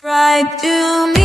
Sprite to me.